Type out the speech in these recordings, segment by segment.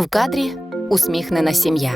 В кадрі усміхнена сім'я.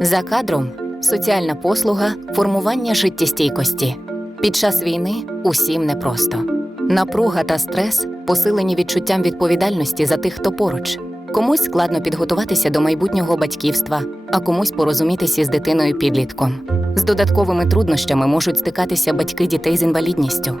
За кадром соціальна послуга, формування життєстійкості. Під час війни усім непросто. Напруга та стрес посилені відчуттям відповідальності за тих, хто поруч. Комусь складно підготуватися до майбутнього батьківства, а комусь порозумітися з дитиною підлітком. З додатковими труднощами можуть стикатися батьки дітей з інвалідністю.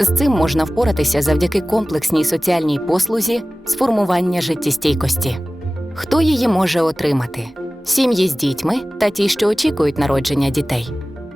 З цим можна впоратися завдяки комплексній соціальній послузі з формування життєстійкості. Хто її може отримати? Сім'ї з дітьми та ті, що очікують народження дітей.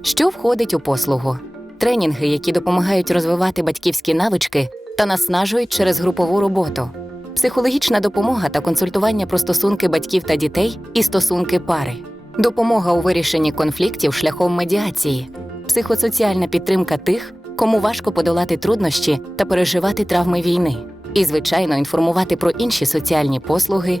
Що входить у послугу? Тренінги, які допомагають розвивати батьківські навички та наснажують через групову роботу, психологічна допомога та консультування про стосунки батьків та дітей і стосунки пари, допомога у вирішенні конфліктів шляхом медіації, психосоціальна підтримка тих, кому важко подолати труднощі та переживати травми війни, і, звичайно, інформувати про інші соціальні послуги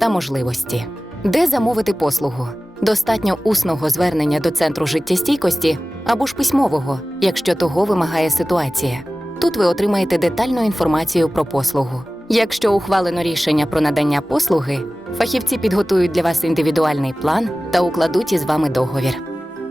та можливості. Де замовити послугу? Достатньо усного звернення до центру життєстійкості або ж письмового, якщо того вимагає ситуація. Тут ви отримаєте детальну інформацію про послугу. Якщо ухвалено рішення про надання послуги, фахівці підготують для вас індивідуальний план та укладуть із вами договір.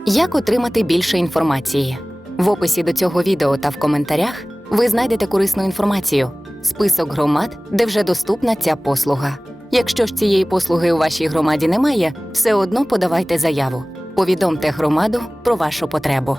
Як отримати більше інформації? В описі до цього відео та в коментарях ви знайдете корисну інформацію, список громад, де вже доступна ця послуга. Якщо ж цієї послуги у вашій громаді немає, все одно подавайте заяву. Повідомте громаду про вашу потребу.